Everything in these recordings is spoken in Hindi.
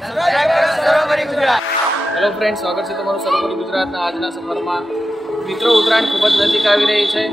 હેલો ફ્રેન્ડ સ્વાગત છે તમારું સરોવરી ગુજરાતના આજના સફરમાં. મિત્રો, ઉત્તરાયણ ખૂબ જ નજીક આવી રહી છે.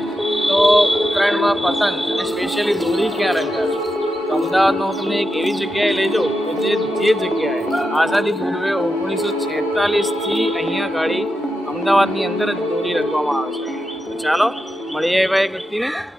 તો ઉત્તરાયણમાં પતંગ અને સ્પેશિયલી દોરી ક્યાં રંગાશે? તો અમદાવાદમાં હું તમને એક એવી જગ્યાએ લઈ જાઉં કે જે જે જગ્યાએ આઝાદી પૂર્વે ઓગણીસો છેતાલીસથી અહીંયા ગાડી અમદાવાદની અંદર જ દોરી રંગવામાં આવે છે. તો ચાલો, મળીએ એવા એક વ્યક્તિને.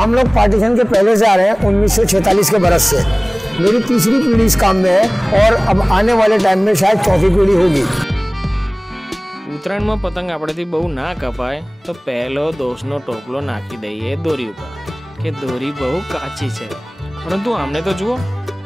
हम लोग पार्टीशन के पहले से आ रहे हैं 1946 के बरस से मेरी तीसरी पीढ़ी इस काम में है और अब आने वाले टाइम में शायद चौथी पीढ़ी होगी ઉત્તરાયણમાં પતંગ આપણેથી બહુ ના કપાય તો પહેલો દોષનો ટોપલો નાખી દઈએ દોરી ઉપર કે દોરી બહુ કાચી છે પરંતુ આમને તો જુઓ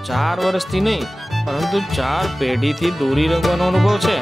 ચાર વર્ષથી નહીં પરંતુ ચાર પેઢીથી દોરી રંગવાનો અનુભવ છે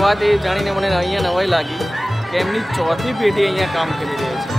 વાત એ જાણીને મને અહીંયા નવાઈ લાગી કે એમની ચોથી પેઢી અહીંયા કામ કરી રહી છે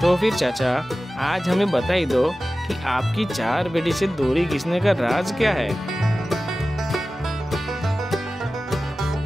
तो फिर चाचा आज हमें बताई दो कि आपकी चार बेटी से दूरी खींचने का राज क्या है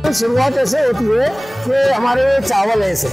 तो शुरुआत ऐसे होती है कि हमारे ये चावल है ऐसे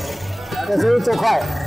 जैसे ये चोखा है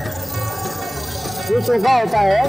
ये चोखा होता है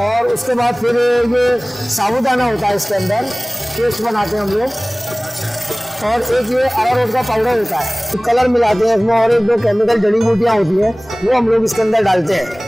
और उसके बाद फिर ये साबुदाना होता है इसके अंदर पेस्ट बनाते हैं हम लोग और एक ये अरारोट का पाउडर होता है तो कलर मिलाते हैं इसमें और एक दो केमिकल जड़ी बूटियाँ होती हैं वो हम लोग इसके अंदर डालते हैं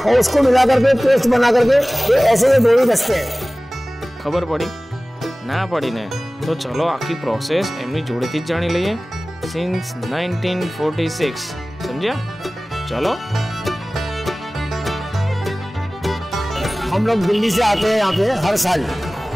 और उसको मिला करके पेस्ट बना करके ये ऐसे ये डोरी कसते हैं ખબર પડી ના પડી ને તો ચલો આખી પ્રોસેસ એમની જોડેથી જ જાણી લઈએ સિન્સ નાઇન્ટીન ફોર્ટી સિક્સ સમજ્યા ચલો हम लोग दिल्ली से आते हैं यहाँ पे हर साल।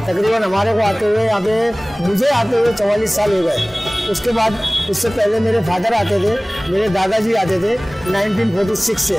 तकरीबन हमारे को आते हुए यहाँ पे, मुझे आते हुए चवालीस साल हो गए। उसके बाद, उससे पहले मेरे फादर आते थे, मेरे दादाजी आते थे 1946 से।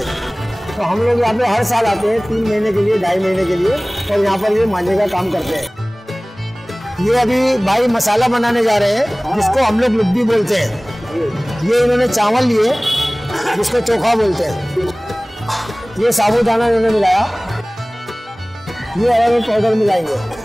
तो हम लोग यहाँ पे हर साल आते हैं, तीन महीने के लिए, ढाई महीने के लिए, और यहाँ पर ये मांझे का काम करते हैं। ये अभी भाई मसाला बनाने जा रहे हैं, जिसको हम लोग लुब्बी बोलते हैं। ये इन्होंने चावल लिए, जिसको चोखा बोलते हैं। ये साबुदाना इन्होंने मिलाया। ये अरारोट पाउडर मिलाएंगे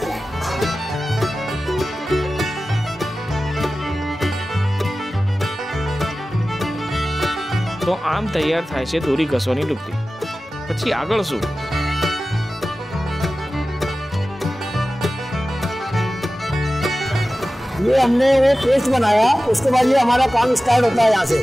તો આમ તૈયાર થાય છે દોરી ઘસવાની લુકડી પછી આગળ શું ये हमने वो पेस्ट बनाया उसके बाद ये हमारा काम स्टार्ट होता है यहाँ से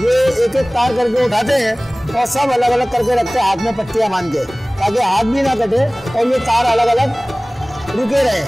ये एक एक तार करके उठाते हैं और सब अलग अलग करके रखते हैं हाथ में पट्टियाँ बांध के ताकि हाथ भी ना कटे और ये तार अलग अलग रुके रहे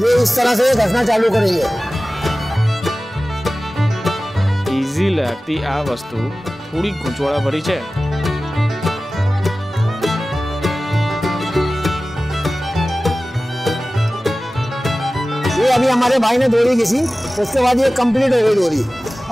ये इस तरह से घसना चालू करेंगे ઇઝી લાગતી આ વસ્તુ થોડી ગૂંચવાડા ભરી છે ये अभी हमारे भाई ने डोरी घिसी उसके बाद ये कंप्लीट हो गई डोरी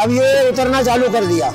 अब ये उतरना चालू कर दिया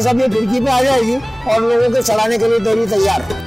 बस अब ये खिड़की पे आ जाएगी और लोगों के चढ़ाने के लिए डोरी तैयार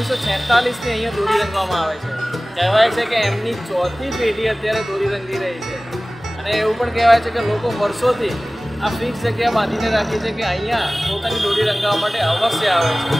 ઓગણીસો છેતાલીસથી અહીંયા દોરી રંગવામાં આવે છે કહેવાય છે કે એમની ચોથી પેઢી અત્યારે દોરી રંગી રહી છે. અને એવું પણ કહેવાય છે કે લોકો વર્ષોથી આ ફિક્સ જગ્યા બાંધીને રાખી છે કે અહીંયા પોતાની દોરી રંગાવવા માટે અવશ્ય આવે છે.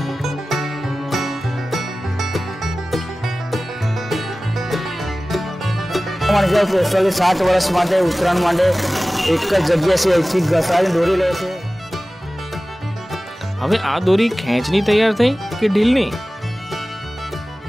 અમારે છે સ્પેશિયલી સાત વર્ષ માટે ઉત્તરાયણ માટે એક જ જગ્યાથી અહીંથી ઘસાડી દોરી લે છે. હવે આ દોરી ખેંચની તૈયાર થઈ કે ઢીલની?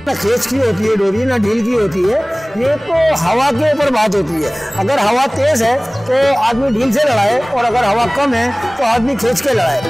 ना खेच की होती है, डोरी ना ढील की होती है, ये तो हवा के ऊपर बात होती है। अगर हवा तेज है तो आदमी ढील से लड़ाए, और अगर हवा कम है तो आदमी खींच के लड़ाए।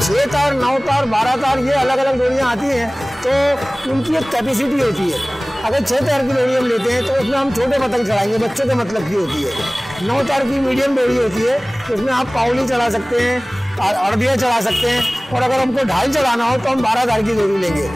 छह तार, नौ तार, बारह तार, ये अलग अलग डोरियाँ आती हैं तो उनकी एक कैपेसिटी होती है। अगर छः तार की डोरी हम लेते हैं तो उसमें हम छोटे पतंग चढ़ाएँगे, बच्चों के मतलब की होती है। नौ तार की मीडियम डोरी होती है, उसमें आप पावली चढ़ा सकते हैं अड़दिया चढ़ा सकते हैं। और अगर हमको ढाल चढ़ाना हो तो हम बारह हज़ार की जोड़ी लेंगे।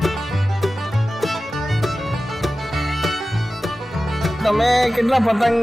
તમે કેટલા પતંગ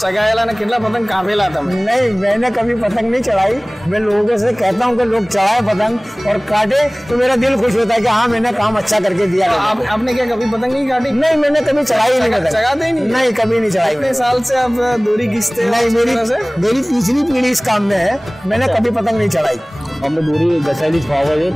ચગાયેલા અને કેટલા પતંગ કાપેલા તમે नहीं मैंने कभी पतंग नहीं चढ़ाई मैं लोगों से कहता हूँ कि लोग चढ़ाए पतंग और काटे तो मेरा दिल खुश होता है कि हाँ मैंने काम अच्छा करके दिया तो आप आपने क्या कभी पतंग नहीं काटी नहीं मैंने कभी चढ़ाई नहीं चगा- पतंग चगाते ही नहीं? नहीं कभी नहीं चढ़ाई इतने मैंने। साल से आप डोरी घिसते हो नहीं इस मेरी तरह से मेरी तीसरी पीढ़ी इस काम में है मैंने कभी पतंग नहीं चढ़ाई અમને દોરી ઘસાયેલી જ ફાવે છે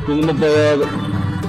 ટૂંકમાં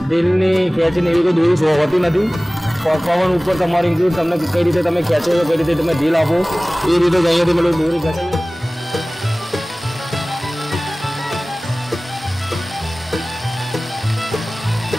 દિલની ખેંચીને એવી કોઈ દોરી સો હોતી નથી પ- પવન ઉપર તમારી ઇન્ક્લુડ તમને કઈ રીતે તમે ખેંચો છો કઈ રીતે તમે ઢીલ આપો એ રીતે જ અહીંયાથી મતલબ દોરી ઘસાઈ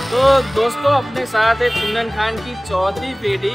तो दोस्तों अपने साथ है चुनन खान की चौथी पीढ़ी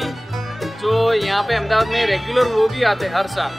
जो यहाँ पे अहमदाबाद में रेगुलर वो भी आते हैं हर साल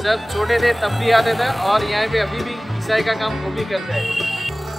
जब छोटे थे तब भी आते थे और यहाँ पे अभी भी ईसाई का काम वो भी करते हैं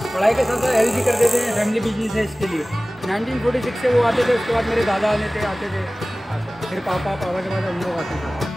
पढ़ाई के साथ साथ हेल्प भी कर देते हैं फैमिली बिजनेस है इसके लिए 1946 से वो आते थे उसके बाद मेरे दादा आने थे आते थे फिर पापा पापा के बाद हम लोग आते थे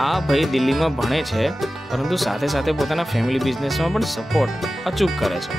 આ ભાઈ દિલ્હીમાં ભણે છે પરંતુ સાથે સાથે પોતાના ફેમિલી બિઝનેસમાં પણ સપોર્ટ અચૂક કરે છે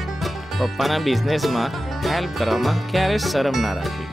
પપ્પાના બિઝનેસમાં હેલ્પ કરવામાં ક્યારેય શરમ ના રાખવી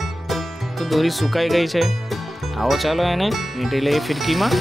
તો દોરી સુકાઈ ગઈ છે આવો ચાલો એને વીંટી લઈએ ફિરકીમાં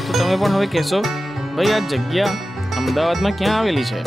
તો તમે પણ હવે કહેશો ભાઈ આ જગ્યા અમદાવાદમાં ક્યાં આવેલી છે?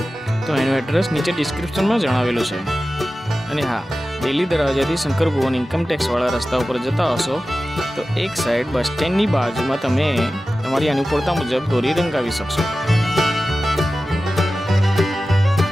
તો એનું એડ્રેસ નીચે ડિસ્ક્રિપ્શનમાં જણાવેલું છે. અને હા, દિલ્હી દરવાજાથી શંકર ભુવન ઇન્કમ રસ્તા ઉપર જતા હશો, તો એક સાઈડ બસ સ્ટેન્ડની બાજુમાં તમે તમારી અનુકૂળતા મુજબ દોરી રંગાવી શકશો.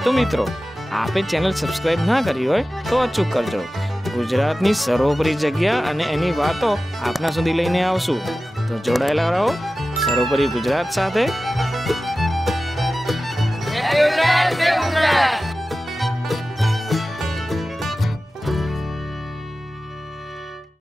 તો મિત્રો, આપે ચેનલ સબસ્ક્રાઈબ ના કરી હોય, તો અચૂક કરજો. ગુજરાતની સર્વોપરી જગ્યા અને એની વાતો આપના સુધી લઈને આવશું. તો જોડાયેલા રહો. સર્વોપરી ગુજરાત સાથે.